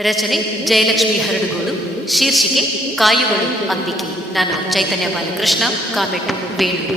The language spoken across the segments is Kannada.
ರಚನೆ ಜಯಲಕ್ಷ್ಮಿ ಹರಡುಗೋಡು ಶೀರ್ಷಿಕೆ ಕಾಯುಗಳು ಅಂಬಿಕೆ ನಾನು ಚೈತನ್ಯ ಬಾಲಕೃಷ್ಣ ಕಾಮೆಂಟ್ ಬೇಣು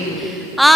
ಆ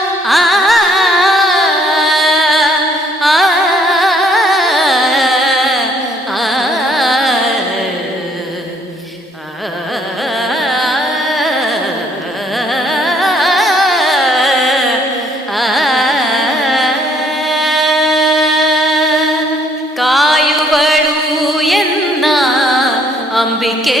ಅಂಬಿಕೆ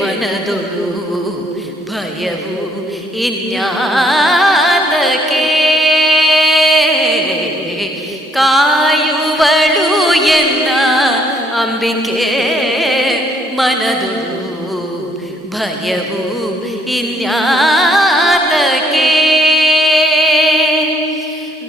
ಮನದೊಳು ಭಯವು ಇನ್ಯಾತಕ್ಕೆ? ಕಾಯುವಳು ಎನ್ನ ಅಂಬಿಕೆ ಮನದೊಳು ಭಯವು ಇನ್ಯಾತಕ್ಕೆ?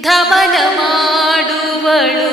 ಧಮನ ಮಾಡುವಳು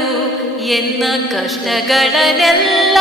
ಎನ್ನ ಕಷ್ಟಗಳನ್ನೆಲ್ಲ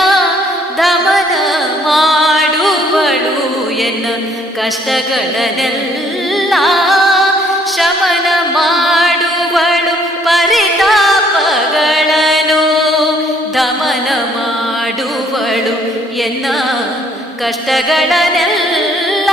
ಧಮ ಎನ್ನ ಕಷ್ಟಗಳನ್ನೆಲ್ಲ ಶಮನ ಮಾಡುವಳು ಪರಿತಾಪಗಳನ್ನು ದಮನ ಮಾಡುವಳು ಎನ್ನ ಕಷ್ಟಗಳನ್ನೆಲ್ಲ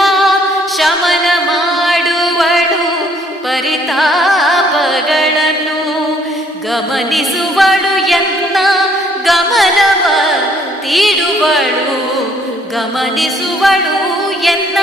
ಶಮನ ಮಾಡುವಳು ಪರಿತಾಪಗಳನ್ನು ಗಮನಿಸುವಳು ಎನ್ನ ಗಮನವ ತೀಡುವಳು ಗಮನಿಸುವಳು, ಎನ್ನ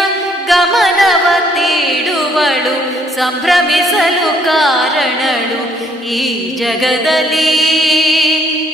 ಗಮನವ ತೀಡುವಳು, ಸಂಭ್ರಮಿಸಲು ಕಾರಣಳು ಈ ಜಗದಲ್ಲಿ.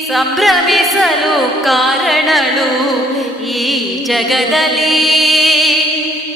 ಸಂಭ್ರಮಿಸಲು ಕಾರಣಳು ಈ ಜಗದಲ್ಲಿ.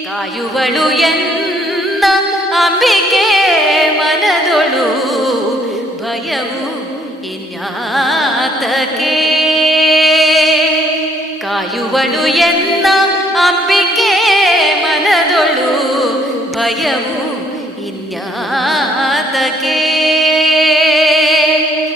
ಕಾಯುವಳು ಎನ್ನ ಅಂಬಿಕೆ ಮನದೊಳು, ಭಯವು ಇನ್ಯಾತಕ್ಕೆ ಕಾಯುವಳು ಎನ್ನ ಅಂಬಿಕೆ ಮನದೊಳು ಭಯವು ಇನ್ಯಾತಕೆ?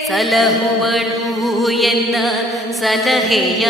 ಸಲಹುವಳು ಎನ್ನ ಸಲಹೆಯ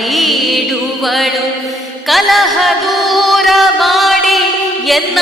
ನೀಡುವಳು? ಕಲಹ ದೂರ ಮಾಡಿ ಎನ್ನ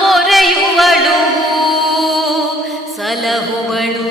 ಪೊರೆಯುವಳು ಸಲಹುವಳು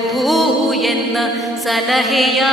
ಎನ್ನ ಸಲಹೆಯ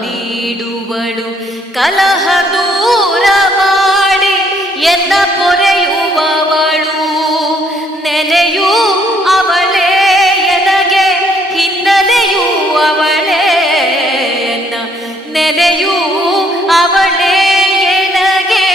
ನೀಡುವಳು. ಕಲಹ ದೂರ ಮಾಡಿ ಎನ್ನ ಪೊರೆಯುವವಳು. ನೆಲೆಯೂ ಅವಳೇ ಎನಗೆ ಹಿನ್ನೆಲೆಯೂ ಅವಳೇ ಎನ್ನ. ನೆಲೆಯೂ ಅವಳೇ ಎನಗೆ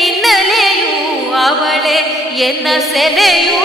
ಹಿನ್ನೆಲೆಯೂ ಅವಳೇ ಎನ್ನ. ಸೆಲೆಯೂ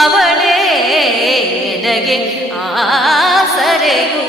ಅವಳೇ ಎನಗೆ ಆಸರೆಯೂ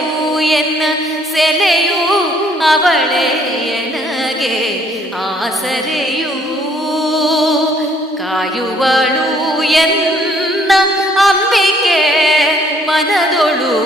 ಸೆಲೆಯೂ ಅವಳೆ ಎನಗೆ ಆಸರೆಯೂ. ಕಾಯುವಳು ಎನ್ನ ಅಂಬಿಕೆ ಮನದೊಳು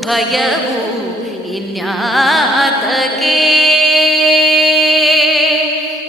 ಭಯವು ಇನ್ಯಾತಕೆ.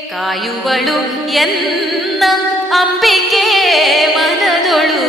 ಕಾಯುವಳು ಎನ್ನ ಅಂಬಿಕೆ ಮನದೊಳು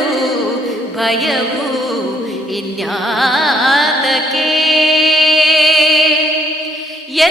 ಭಯವು ಇನ್ಯಾತಕ್ಕೆ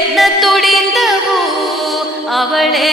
ಎನ್ನ ತುಡಿದವು ಅವಳೇ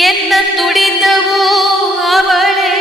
ಎನ್ನ ತುಡಿದವು ಅವಳೇ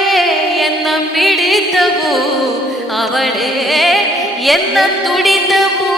ಎನ್ನ ಮಿಡಿದವು ಅವಳೇ ಎನ್ನ ತುಡಿದವು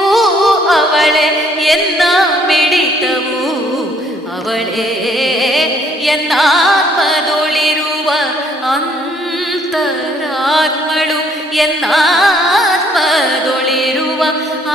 ಅವಳೇ ಎನ್ನ ಮಿಡಿತವು ಅವಳೇ ಎನ್ನಾತ್ಮದೊಳಿರುವ ಅಂತರಾತ್ಮಳು ಎನ್ನಾತ್ಮದೊಳಿರುವ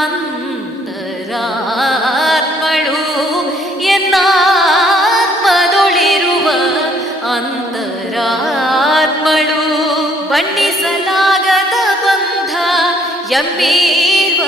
ಅಂತರಾತ್ಮಳು ಎನ್ನಾತ್ಮದೊಳಿರುವ ಅಂತರಾತ್ಮಳು ಬಣ್ಣಿಸಲಾಗದ ಬಂಧ ಎಂಬೀವರೊಳಗಿರಲು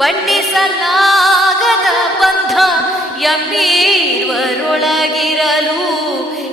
ಬಣ್ಣಿಸಲಾಗದ ಬಂಧ ಎಂಬೀರ್ವರೊಳಗಿರಲು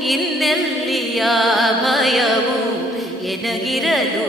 ಇನ್ನೆಲ್ಲಿಯ ಭಯವು ಎನಗಿರಲು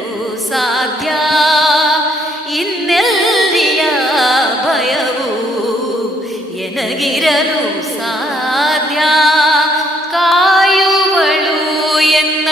ಸಾಧ್ಯ? ಇನ್ನೆಲ್ಲಿಯ ಭಯವು ಎನಗಿರಲು ಸಾಧ್ಯ? ಕಾಯುವಳು ಎನ್ನ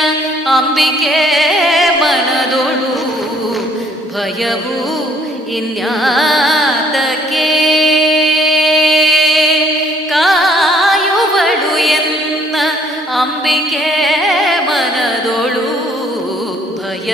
ಅಂಬಿಕೆ ಮನದೊಳು ಭಯವು ಇನ್ಯಾತಕ್ಕೆ?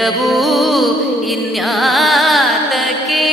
ಭಯವೂ ಇನ್ಯಾತಕ್ಕೆ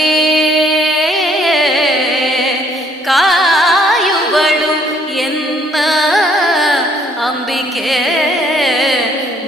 ಕಾಯುಗಳು ಎನ್ನ ಅಂಬಿಕೆ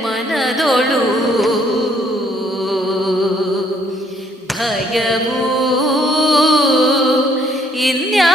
ಮನದೊಳು ಭಯವೂ ಇನ್ಯಾ